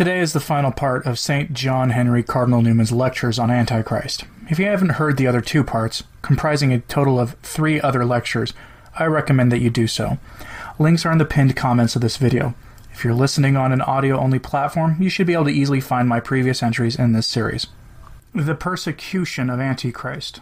Today is the final part of St. John Henry Cardinal Newman's lectures on Antichrist. If you haven't heard the other two parts, comprising a total of three other lectures, I recommend that you do so. Links are in the pinned comments of this video. If you're listening on an audio only platform, you should be able to easily find my previous entries in this series. The persecution of Antichrist.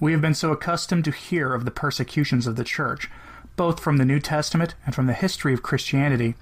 We have been so accustomed to hear of the persecutions of the Church, both from the New Testament and from the history of Christianity,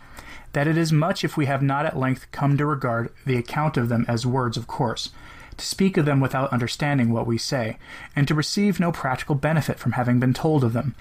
that it is much if we have not at length come to regard the account of them as words of course, to speak of them without understanding what we say, and to receive no practical benefit from having been told of them.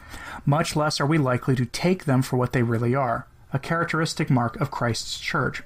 Much less are we likely to take them for what they really are, a characteristic mark of Christ's Church.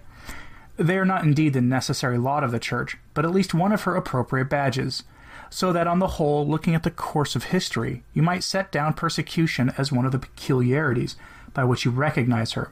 They are not indeed the necessary lot of the Church, but at least one of her appropriate badges. So that on the whole, looking at the course of history, you might set down persecution as one of the peculiarities by which you recognize her,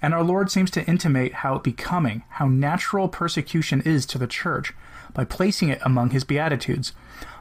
and our Lord seems to intimate how becoming, how natural persecution is to the church, by placing it among his beatitudes.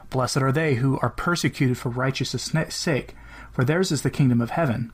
Blessed are they who are persecuted for righteousness' sake, for theirs is the kingdom of heaven.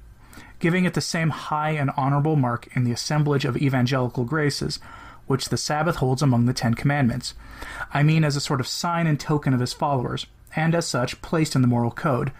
Giving it the same high and honorable mark in the assemblage of evangelical graces, which the Sabbath holds among the Ten Commandments. I mean as a sort of sign and token of his followers, and as such placed in the moral code,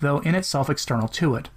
though in itself external to it.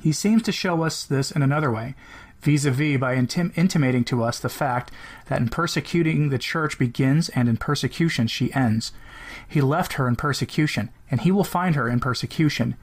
He seems to show us this in another way, vis-a-vis by intim intimating to us the fact that in persecuting the church begins and in persecution she ends. He left her in persecution, and he will find her in persecution.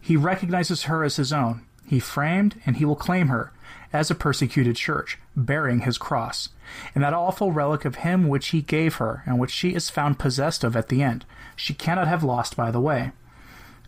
He recognizes her as his own. He framed, and he will claim her, as a persecuted church, bearing his cross, and that awful relic of him which he gave her, and which she is found possessed of at the end, she cannot have lost by the way.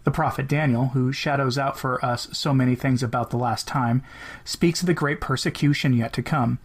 The prophet Daniel, who shadows out for us so many things about the last time, speaks of the great persecution yet to come.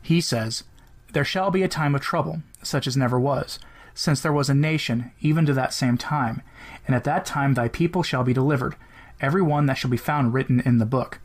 He says, There shall be a time of trouble, such as never was, since there was a nation, even to that same time, and at that time thy people shall be delivered, every one that shall be found written in the book.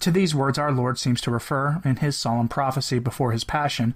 To these words our Lord seems to refer in his solemn prophecy before his passion,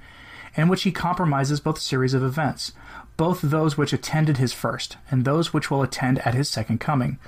in which he compromises both series of events, both those which attended his first, and those which will attend at his second coming,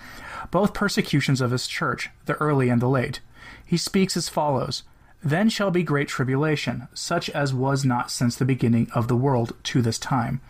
both persecutions of his church, the early and the late. He speaks as follows Then shall be great tribulation, such as was not since the beginning of the world to this time.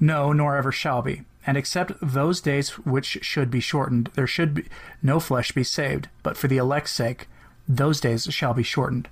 No, nor ever shall be. And except those days which should be shortened, there should be no flesh be saved, but for the elect's sake, those days shall be shortened.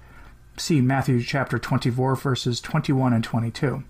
See Matthew chapter 24, verses 21 and 22.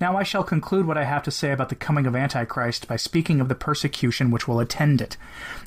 Now I shall conclude what I have to say about the coming of Antichrist by speaking of the persecution which will attend it.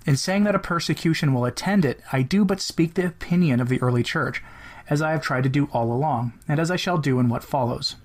In saying that a persecution will attend it, I do but speak the opinion of the early church, as I have tried to do all along, and as I shall do in what follows.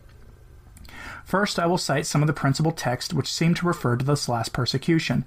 First, I will cite some of the principal texts which seem to refer to this last persecution.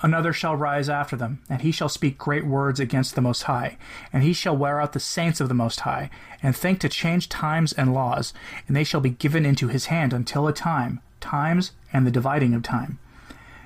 Another shall rise after them, and he shall speak great words against the Most High, and he shall wear out the saints of the Most High, and think to change times and laws, and they shall be given into his hand until a time, times, and the dividing of time.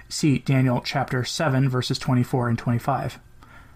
See Daniel chapter 7, verses 24 and 25.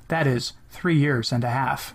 That is, three years and a half.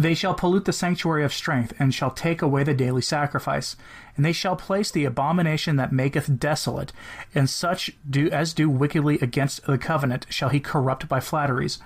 They shall pollute the sanctuary of strength, and shall take away the daily sacrifice, and they shall place the abomination that maketh desolate, and such do as do wickedly against the covenant shall he corrupt by flatteries.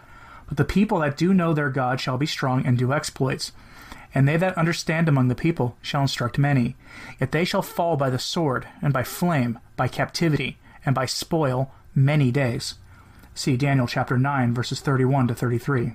But the people that do know their God shall be strong and do exploits. And they that understand among the people shall instruct many. Yet they shall fall by the sword, and by flame, by captivity, and by spoil many days. See Daniel chapter 9, verses 31 to 33.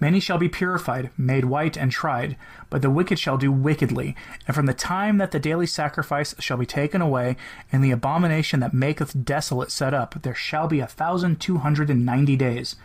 Many shall be purified, made white, and tried, but the wicked shall do wickedly. And from the time that the daily sacrifice shall be taken away, and the abomination that maketh desolate set up, there shall be a thousand two hundred and ninety days.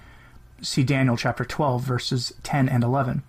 See Daniel chapter 12, verses 10 and 11.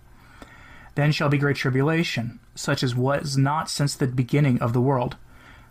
Then shall be great tribulation, such as was not since the beginning of the world.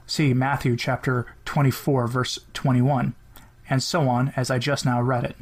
See Matthew chapter 24, verse 21, and so on, as I just now read it.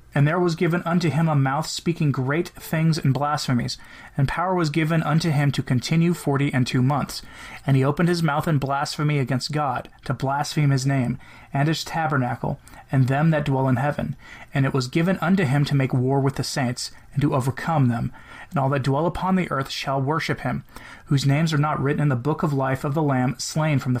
And there was given unto him a mouth speaking great things and blasphemies, and power was given unto him to continue forty and two months. And he opened his mouth in blasphemy against God, to blaspheme his name, and his tabernacle, and them that dwell in heaven. And it was given unto him to make war with the saints, and to overcome them. And all that dwell upon the earth shall worship him, whose names are not written in the book of life of the Lamb slain from the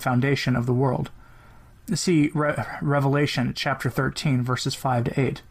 foundation of the world. See Re Revelation chapter 13, verses 5 to 8.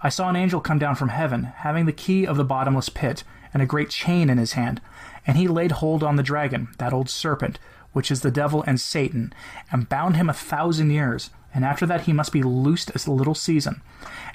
I saw an angel come down from heaven, having the key of the bottomless pit, and a great chain in his hand. And he laid hold on the dragon, that old serpent, which is the devil and Satan, and bound him a thousand years. And after that he must be loosed a little season,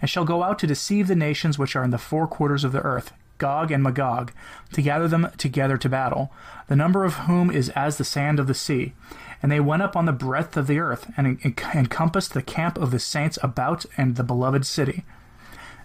and shall go out to deceive the nations which are in the four quarters of the earth, Gog and Magog, to gather them together to battle, the number of whom is as the sand of the sea. And they went up on the breadth of the earth, and encompassed the camp of the saints about and the beloved city.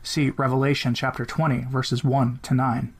See Revelation chapter 20, verses 1 to 9.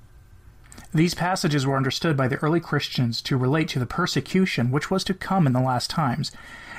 These passages were understood by the early Christians to relate to the persecution which was to come in the last times,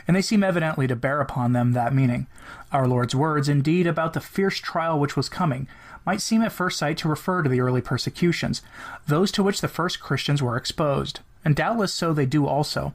and they seem evidently to bear upon them that meaning. Our Lord's words, indeed, about the fierce trial which was coming, might seem at first sight to refer to the early persecutions, those to which the first Christians were exposed. And doubtless so they do also.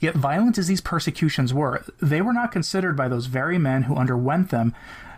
Yet violent as these persecutions were, they were not considered by those very men who underwent them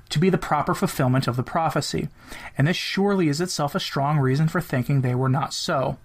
to be the proper fulfillment of the prophecy, and this surely is itself a strong reason for thinking they were not so.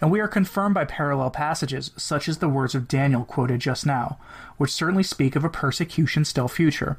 And we are confirmed by parallel passages, such as the words of Daniel quoted just now, which certainly speak of a persecution still future.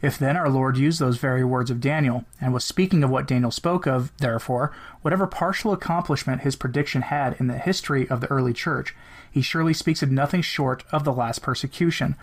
If then our Lord used those very words of Daniel, and was speaking of what Daniel spoke of, therefore, whatever partial accomplishment his prediction had in the history of the early church, he surely speaks of nothing short of the last persecution.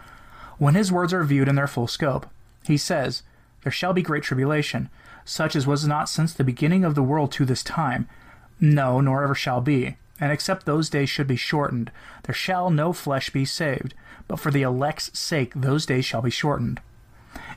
When his words are viewed in their full scope, he says, there shall be great tribulation, such as was not since the beginning of the world to this time, no, nor ever shall be. And except those days should be shortened, there shall no flesh be saved, but for the elect's sake those days shall be shortened.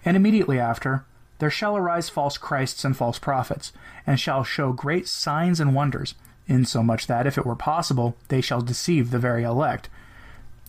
And immediately after, there shall arise false Christs and false prophets, and shall show great signs and wonders, insomuch that, if it were possible, they shall deceive the very elect.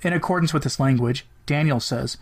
In accordance with this language, Daniel says,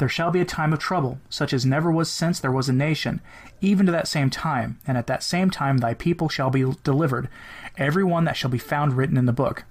there shall be a time of trouble, such as never was since there was a nation, even to that same time, and at that same time thy people shall be delivered, every one that shall be found written in the book.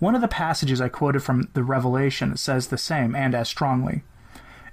One of the passages I quoted from the Revelation says the same, and as strongly.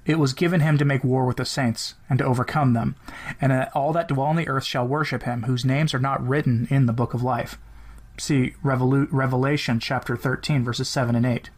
It was given him to make war with the saints, and to overcome them, and that all that dwell on the earth shall worship him, whose names are not written in the book of life. See Revelation chapter 13, verses 7 and 8.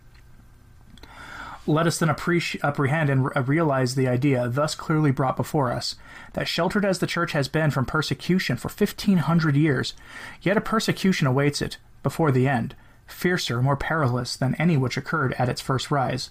Let us then apprehend and re- uh, realize the idea thus clearly brought before us that sheltered as the church has been from persecution for 1500 years, yet a persecution awaits it before the end, fiercer, more perilous than any which occurred at its first rise.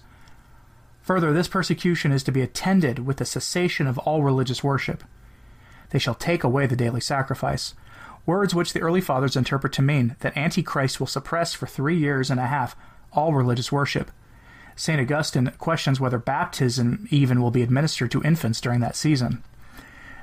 Further, this persecution is to be attended with the cessation of all religious worship. They shall take away the daily sacrifice, words which the early fathers interpret to mean that Antichrist will suppress for three years and a half all religious worship St. Augustine questions whether baptism even will be administered to infants during that season.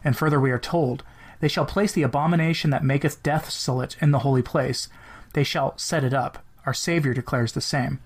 And further, we are told, They shall place the abomination that maketh death desolate in the holy place. They shall set it up. Our Savior declares the same.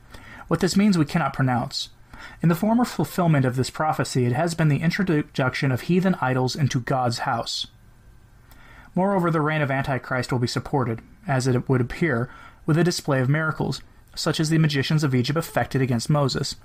What this means we cannot pronounce. In the former fulfillment of this prophecy, it has been the introduction of heathen idols into God's house. Moreover, the reign of Antichrist will be supported, as it would appear, with a display of miracles such as the magicians of Egypt effected against Moses.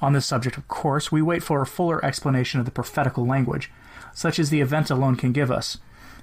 On this subject, of course, we wait for a fuller explanation of the prophetical language, such as the event alone can give us.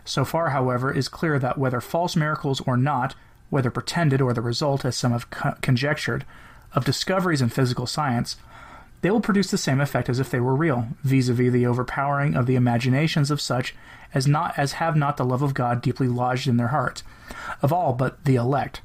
So far, however, is clear that whether false miracles or not, whether pretended or the result, as some have co- conjectured, of discoveries in physical science, they will produce the same effect as if they were real, vis-a-vis the overpowering of the imaginations of such as not as have not the love of God deeply lodged in their hearts, of all but the elect.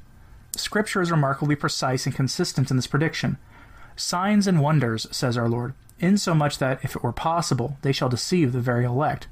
Scripture is remarkably precise and consistent in this prediction. Signs and wonders, says our Lord, insomuch that, if it were possible, they shall deceive the very elect.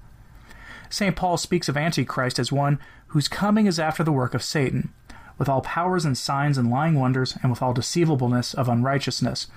St. Paul speaks of Antichrist as one whose coming is after the work of Satan, with all powers and signs and lying wonders, and with all deceivableness of unrighteousness,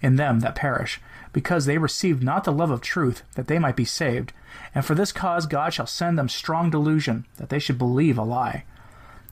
in them that perish, because they received not the love of truth, that they might be saved. And for this cause God shall send them strong delusion, that they should believe a lie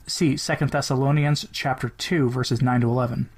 see 2 Thessalonians chapter 2 verses 9 to 11.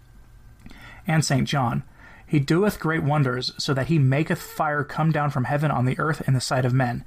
And St. John, he doeth great wonders, so that he maketh fire come down from heaven on the earth in the sight of men,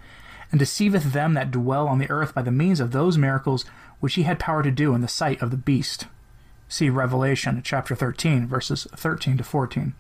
and deceiveth them that dwell on the earth by the means of those miracles which he had power to do in the sight of the beast. See Revelation chapter 13 verses 13 to 14.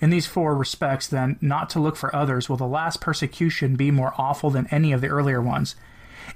In these four respects, then, not to look for others, will the last persecution be more awful than any of the earlier ones,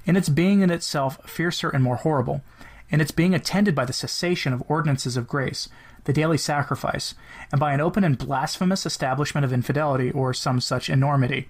in its being in itself fiercer and more horrible, in its being attended by the cessation of ordinances of grace, the daily sacrifice, and by an open and blasphemous establishment of infidelity or some such enormity,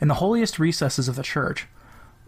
in the holiest recesses of the church.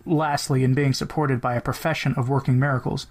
Lastly, in being supported by a profession of working miracles.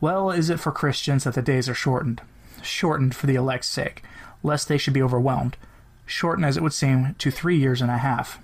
Well is it for Christians that the days are shortened. Shortened for the elect's sake, lest they should be overwhelmed. Shortened, as it would seem, to three years and a half.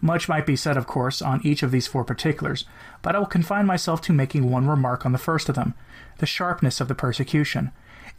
Much might be said, of course, on each of these four particulars, but I will confine myself to making one remark on the first of them the sharpness of the persecution.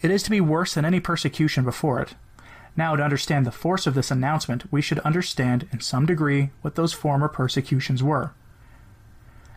It is to be worse than any persecution before it. Now, to understand the force of this announcement, we should understand, in some degree, what those former persecutions were.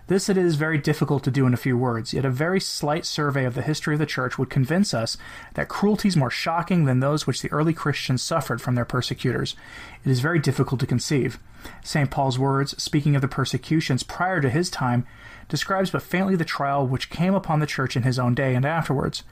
This it is very difficult to do in a few words, yet a very slight survey of the history of the Church would convince us that cruelties more shocking than those which the early Christians suffered from their persecutors. It is very difficult to conceive. St. Paul's words, speaking of the persecutions prior to his time, describes but faintly the trial which came upon the Church in his own day and afterwards.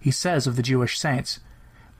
He says of the Jewish saints,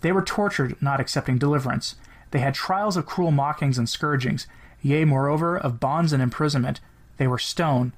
They were tortured, not accepting deliverance. They had trials of cruel mockings and scourgings, yea, moreover, of bonds and imprisonment. They were stoned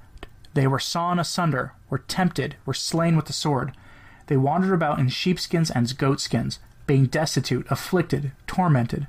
they were sawn asunder, were tempted, were slain with the sword. They wandered about in sheepskins and goatskins, being destitute, afflicted, tormented.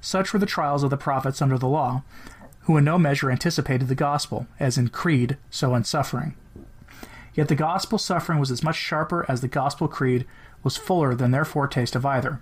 Such were the trials of the prophets under the law, who in no measure anticipated the gospel, as in creed, so in suffering. Yet the gospel suffering was as much sharper as the gospel creed was fuller than their foretaste of either.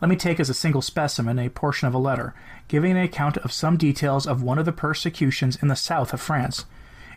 Let me take as a single specimen a portion of a letter, giving an account of some details of one of the persecutions in the south of France.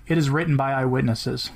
It is written by eyewitnesses.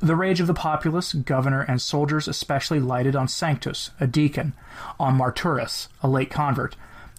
The rage of the populace, governor, and soldiers especially lighted on Sanctus, a deacon, on Marturus, a late convert,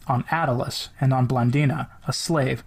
on Attalus, and on Blandina, a slave,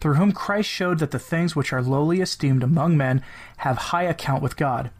through whom Christ showed that the things which are lowly esteemed among men have high account with God.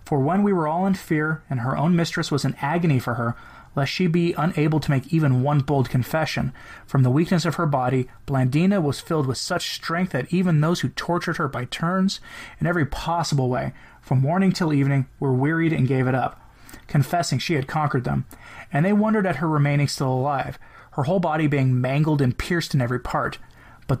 For when we were all in fear, and her own mistress was in agony for her, lest she be unable to make even one bold confession. From the weakness of her body, Blandina was filled with such strength that even those who tortured her by turns, in every possible way, from morning till evening, were wearied and gave it up, confessing she had conquered them. And they wondered at her remaining still alive, her whole body being mangled and pierced in every part. But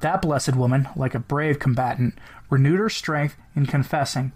that blessed woman, like a brave combatant, renewed her strength in confessing,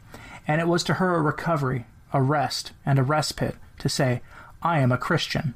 and it was to her a recovery, a rest, and a respite to say, I am a Christian.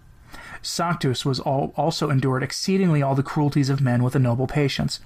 Sanctus was all, also endured exceedingly all the cruelties of men with a noble patience,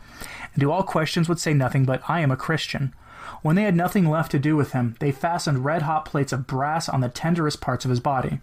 and to all questions would say nothing but, I am a Christian. When they had nothing left to do with him, they fastened red hot plates of brass on the tenderest parts of his body.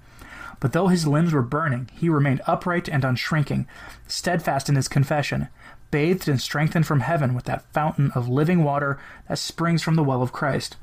But though his limbs were burning, he remained upright and unshrinking, steadfast in his confession, bathed and strengthened from heaven with that fountain of living water that springs from the well of Christ.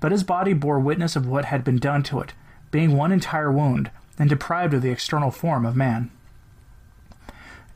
But his body bore witness of what had been done to it, being one entire wound, and deprived of the external form of man.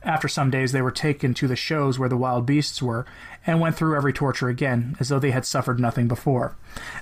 After some days, they were taken to the shows where the wild beasts were, and went through every torture again, as though they had suffered nothing before.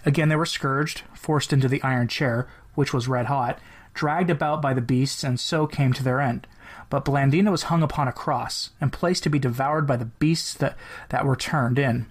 Again, they were scourged, forced into the iron chair, which was red hot, dragged about by the beasts, and so came to their end. But Blandina was hung upon a cross, and placed to be devoured by the beasts that, that were turned in.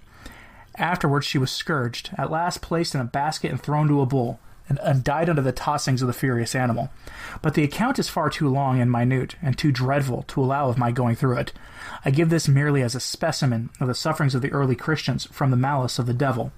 Afterwards, she was scourged, at last placed in a basket and thrown to a bull and, and died under the tossings of the furious animal. But the account is far too long and minute, and too dreadful to allow of my going through it. I give this merely as a specimen of the sufferings of the early Christians from the malice of the devil.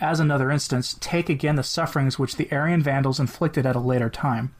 As another instance, take again the sufferings which the Arian Vandals inflicted at a later time.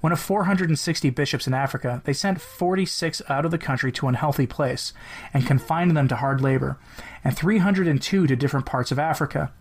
One of 460 bishops in Africa, they sent 46 out of the country to an unhealthy place and confined them to hard labor, and 302 to different parts of Africa.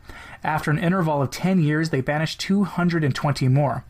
After an interval of 10 years, they banished 220 more.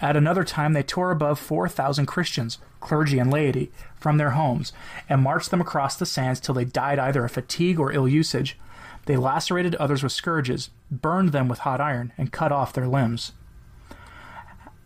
At another time, they tore above 4,000 Christians, clergy and laity, from their homes and marched them across the sands till they died either of fatigue or ill usage. They lacerated others with scourges, burned them with hot iron, and cut off their limbs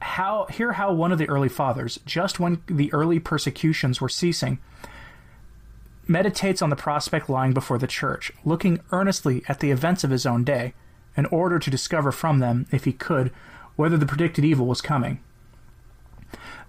how hear how one of the early fathers, just when the early persecutions were ceasing, meditates on the prospect lying before the church, looking earnestly at the events of his own day, in order to discover from them, if he could, whether the predicted evil was coming.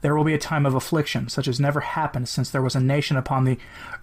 There will be a time of affliction, such as never happened since there was a nation upon the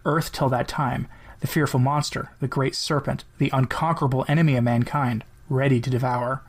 earth till that time, the fearful monster, the great serpent, the unconquerable enemy of mankind, ready to devour.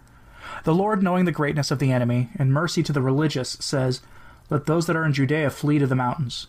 The Lord, knowing the greatness of the enemy, and mercy to the religious, says, Let those that are in Judea flee to the mountains.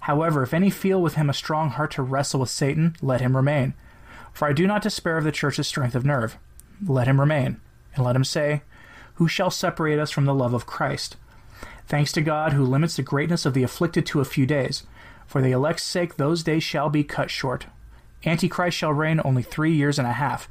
However, if any feel with him a strong heart to wrestle with Satan, let him remain. For I do not despair of the church's strength of nerve. Let him remain, and let him say, Who shall separate us from the love of Christ? Thanks to God, who limits the greatness of the afflicted to a few days. For the elect's sake, those days shall be cut short. Antichrist shall reign only three years and a half,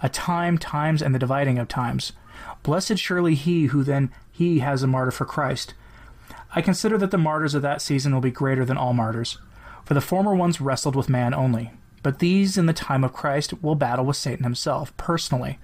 a time, times, and the dividing of times. Blessed surely he who then he has a martyr for Christ. I consider that the martyrs of that season will be greater than all martyrs, for the former ones wrestled with man only, but these in the time of Christ will battle with Satan himself, personally.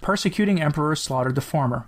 Persecuting emperors slaughtered the former,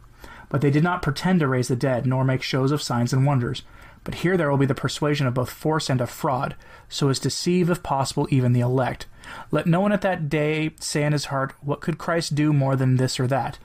but they did not pretend to raise the dead, nor make shows of signs and wonders. But here there will be the persuasion of both force and of fraud, so as to deceive, if possible, even the elect. Let no one at that day say in his heart, What could Christ do more than this or that?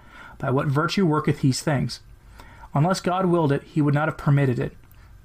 By what virtue worketh these things? Unless God willed it, he would not have permitted it.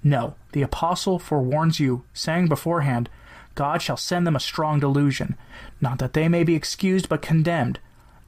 No, the apostle forewarns you, saying beforehand, God shall send them a strong delusion, not that they may be excused but condemned,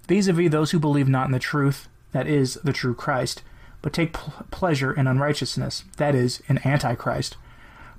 a vis those who believe not in the truth, that is, the true Christ, but take pl- pleasure in unrighteousness, that is, in Antichrist.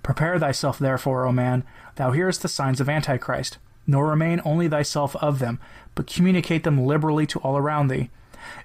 Prepare thyself, therefore, O man, thou hearest the signs of Antichrist, nor remain only thyself of them, but communicate them liberally to all around thee.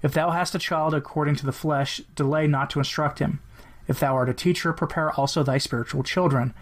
If thou hast a child according to the flesh, delay not to instruct him. If thou art a teacher, prepare also thy spiritual children,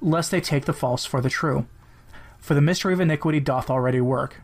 lest they take the false for the true. For the mystery of iniquity doth already work.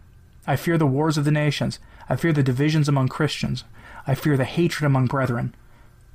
I fear the wars of the nations. I fear the divisions among Christians. I fear the hatred among brethren.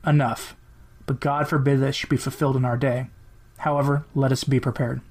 Enough. But God forbid that it should be fulfilled in our day. However, let us be prepared.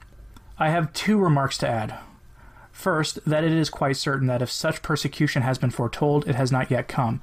I have two remarks to add. First, that it is quite certain that if such persecution has been foretold, it has not yet come,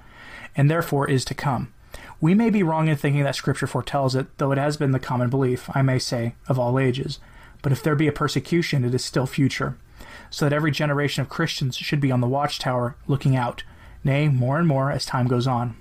and therefore is to come. We may be wrong in thinking that Scripture foretells it, though it has been the common belief, I may say, of all ages. But if there be a persecution, it is still future, so that every generation of Christians should be on the watchtower, looking out, nay, more and more as time goes on.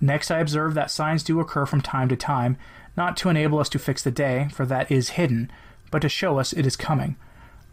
Next, I observe that signs do occur from time to time, not to enable us to fix the day, for that is hidden, but to show us it is coming.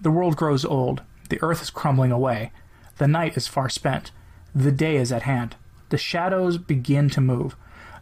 The world grows old, the earth is crumbling away. The night is far spent. The day is at hand. The shadows begin to move.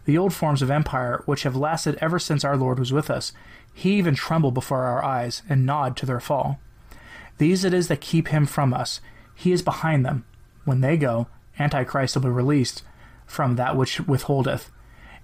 The old forms of empire, which have lasted ever since our Lord was with us, heave and tremble before our eyes, and nod to their fall. These it is that keep him from us. He is behind them. When they go, Antichrist will be released from that which withholdeth,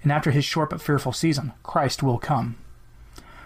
and after his short but fearful season, Christ will come.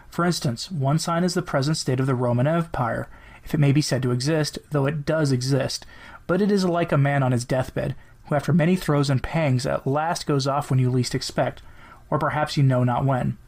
For instance, one sign is the present state of the Roman Empire, if it may be said to exist, though it does exist, but it is like a man on his deathbed, who after many throes and pangs at last goes off when you least expect, or perhaps you know not when.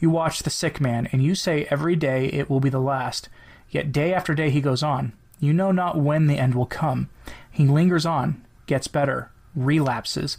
You watch the sick man, and you say every day it will be the last, yet day after day he goes on. You know not when the end will come. He lingers on, gets better, relapses,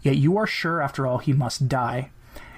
yet you are sure after all he must die.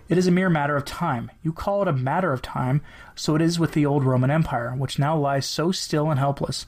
It is a mere matter of time. You call it a matter of time, so it is with the old Roman Empire, which now lies so still and helpless.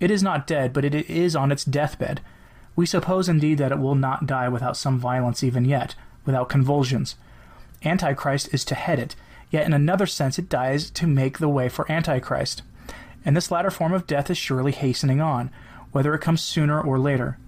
It is not dead, but it is on its deathbed. We suppose indeed that it will not die without some violence even yet, without convulsions. Antichrist is to head it, yet in another sense it dies to make the way for Antichrist. And this latter form of death is surely hastening on, whether it comes sooner or later.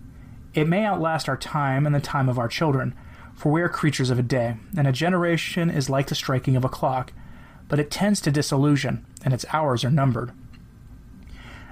It may outlast our time and the time of our children, for we are creatures of a day, and a generation is like the striking of a clock, but it tends to disillusion, and its hours are numbered.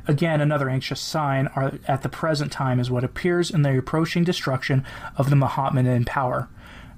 Again, another anxious sign at the present time is what appears in the approaching destruction of the Mohammedan power.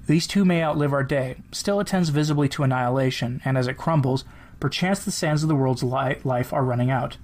These two may outlive our day, still it tends visibly to annihilation, and as it crumbles, perchance the sands of the world's life are running out.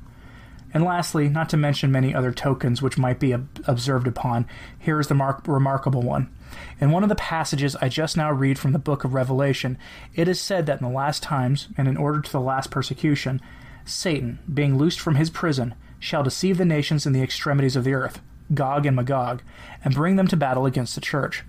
And lastly, not to mention many other tokens which might be observed upon, here is the mar- remarkable one. In one of the passages I just now read from the book of Revelation, it is said that in the last times, and in order to the last persecution, Satan, being loosed from his prison, shall deceive the nations in the extremities of the earth, Gog and Magog, and bring them to battle against the church.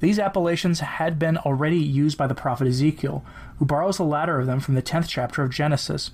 These appellations had been already used by the prophet Ezekiel, who borrows the latter of them from the tenth chapter of Genesis.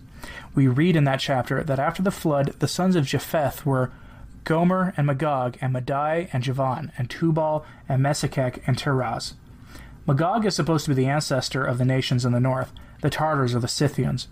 We read in that chapter that after the flood, the sons of Japheth were Gomer and Magog and Madai and Javan and Tubal and Meshech and Tiras. Magog is supposed to be the ancestor of the nations in the north, the Tartars or the Scythians.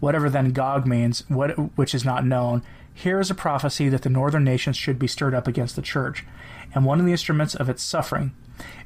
Whatever then Gog means, what, which is not known, here is a prophecy that the northern nations should be stirred up against the church, and one of the instruments of its suffering.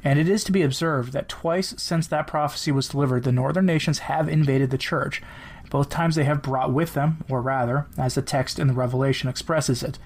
And it is to be observed that twice since that prophecy was delivered, the northern nations have invaded the church, Both times they have brought with them, or rather, as the text in the Revelation expresses it,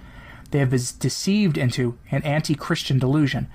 they have been deceived into an anti Christian delusion,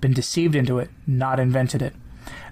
been deceived into it, not invented it.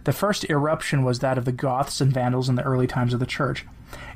The first eruption was that of the Goths and Vandals in the early times of the Church,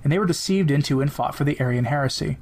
and they were deceived into and fought for the Arian heresy.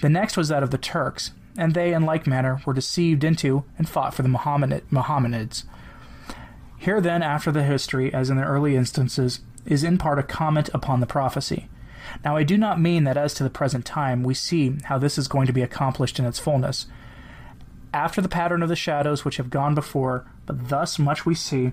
The next was that of the Turks, and they, in like manner, were deceived into and fought for the Mohammed- Mohammedids. Here, then, after the history, as in the early instances, is in part a comment upon the prophecy. Now, I do not mean that as to the present time we see how this is going to be accomplished in its fullness. After the pattern of the shadows which have gone before, but thus much we see,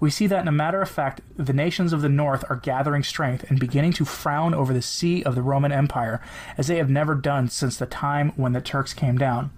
we see that in a matter of fact, the nations of the north are gathering strength and beginning to frown over the sea of the Roman Empire, as they have never done since the time when the Turks came down.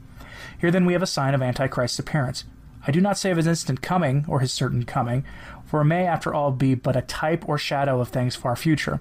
Here then we have a sign of Antichrist's appearance. I do not say of his instant coming, or his certain coming, for it may after all be but a type or shadow of things far future.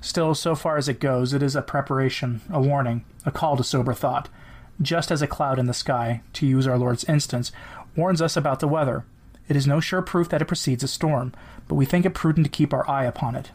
Still, so far as it goes, it is a preparation, a warning, a call to sober thought, just as a cloud in the sky, to use our Lord's instance, warns us about the weather. It is no sure proof that it precedes a storm, but we think it prudent to keep our eye upon it.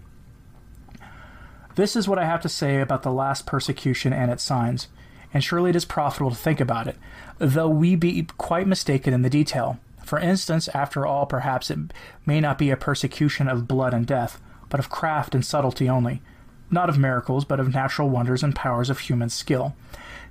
This is what I have to say about the last persecution and its signs, and surely it is profitable to think about it, though we be quite mistaken in the detail. For instance, after all, perhaps it may not be a persecution of blood and death, but of craft and subtlety only, not of miracles, but of natural wonders and powers of human skill,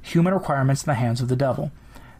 human requirements in the hands of the devil.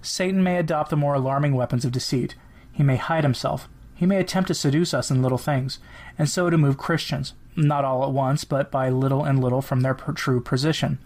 Satan may adopt the more alarming weapons of deceit. He may hide himself. He may attempt to seduce us in little things, and so to move Christians, not all at once, but by little and little from their true position.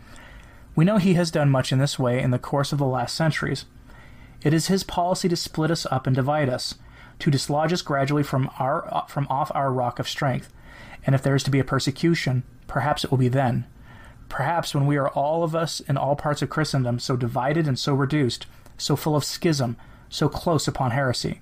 We know he has done much in this way in the course of the last centuries. It is his policy to split us up and divide us, to dislodge us gradually from our from off our rock of strength. And if there is to be a persecution, Perhaps it will be then. Perhaps when we are all of us in all parts of Christendom so divided and so reduced, so full of schism, so close upon heresy,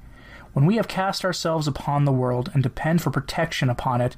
when we have cast ourselves upon the world and depend for protection upon it,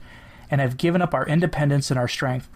and have given up our independence and our strength,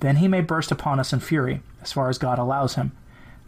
then he may burst upon us in fury, as far as God allows him.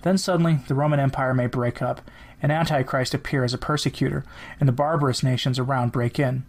Then suddenly the Roman Empire may break up, and Antichrist appear as a persecutor, and the barbarous nations around break in.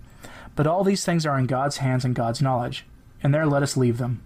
But all these things are in God's hands and God's knowledge and there let us leave them.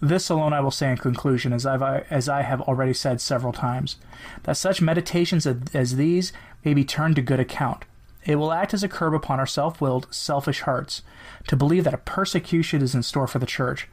This alone I will say in conclusion, as, I've, as I have already said several times, that such meditations as these may be turned to good account. It will act as a curb upon our self willed, selfish hearts to believe that a persecution is in store for the church,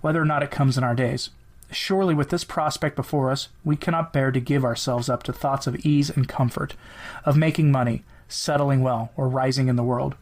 whether or not it comes in our days. Surely, with this prospect before us, we cannot bear to give ourselves up to thoughts of ease and comfort, of making money, settling well, or rising in the world.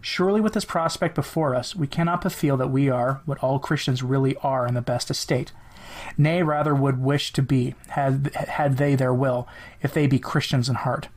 Surely, with this prospect before us, we cannot but feel that we are what all Christians really are in the best estate. Nay, rather would wish to be, had, had they their will, if they be Christians in heart.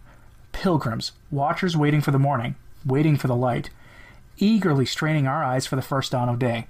Pilgrims, watchers waiting for the morning, waiting for the light, eagerly straining our eyes for the first dawn of day,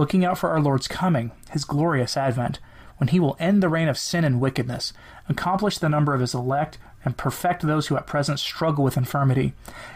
looking out for our Lord's coming, his glorious advent, when he will end the reign of sin and wickedness, accomplish the number of his elect, and perfect those who at present struggle with infirmity,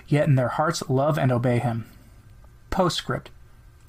yet in their hearts love and obey him. Postscript.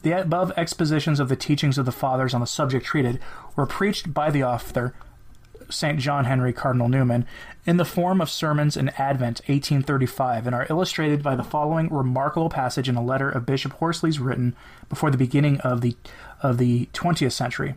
The above expositions of the teachings of the Fathers on the subject treated were preached by the author, St. John Henry Cardinal Newman, in the form of sermons in Advent 1835 and are illustrated by the following remarkable passage in a letter of Bishop Horsley's written before the beginning of the, of the 20th century.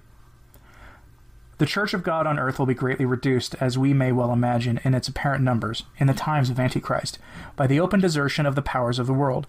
The Church of God on earth will be greatly reduced, as we may well imagine, in its apparent numbers, in the times of Antichrist, by the open desertion of the powers of the world.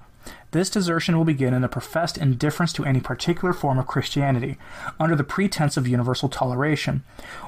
This desertion will begin in a professed indifference to any particular form of Christianity, under the pretense of universal toleration,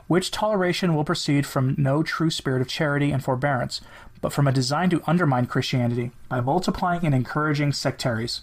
which toleration will proceed from no true spirit of charity and forbearance, but from a design to undermine Christianity by multiplying and encouraging sectaries.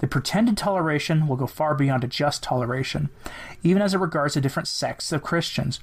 The pretended toleration will go far beyond a just toleration, even as it regards the different sects of Christians.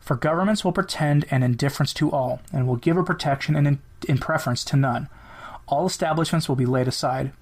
For governments will pretend an indifference to all, and will give a protection in, in preference to none. All establishments will be laid aside.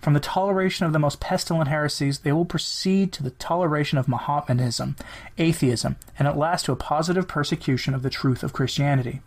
From the toleration of the most pestilent heresies, they will proceed to the toleration of Mohammedanism, atheism, and at last to a positive persecution of the truth of Christianity.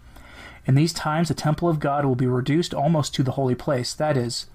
In these times, the temple of God will be reduced almost to the holy place, that is,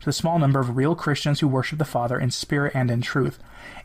to the small number of real Christians who worship the Father in spirit and in truth,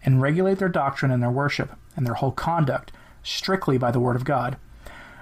and regulate their doctrine and their worship, and their whole conduct, strictly by the Word of God.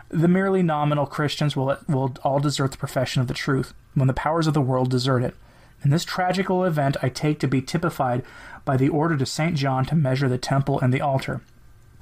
The merely nominal Christians will, will all desert the profession of the truth when the powers of the world desert it, And this tragical event I take to be typified by the order to St. John to measure the temple and the altar,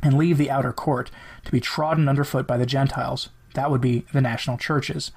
and leave the outer court to be trodden underfoot by the Gentiles. That would be the national churches.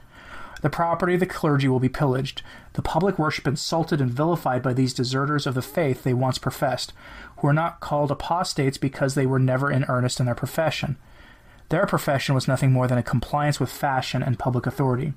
The property of the clergy will be pillaged, the public worship insulted and vilified by these deserters of the faith they once professed, who are not called apostates because they were never in earnest in their profession. Their profession was nothing more than a compliance with fashion and public authority.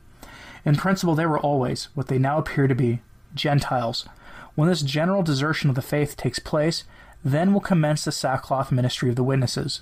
In principle, they were always, what they now appear to be, Gentiles. When this general desertion of the faith takes place, then will commence the sackcloth ministry of the witnesses.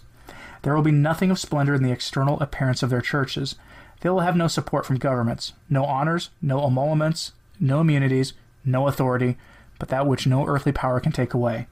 There will be nothing of splendor in the external appearance of their churches. They will have no support from governments, no honors, no emoluments, no immunities, no authority, but that which no earthly power can take away,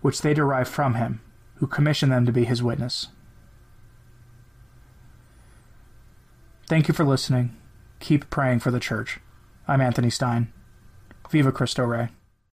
which they derive from him, who commissioned them to be his witness. Thank you for listening. Keep praying for the church. I'm Anthony Stein. Viva Cristo Rey.